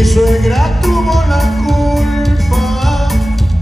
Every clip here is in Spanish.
Mi suegra tuvo la culpa,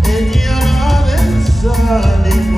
ella la desánimo.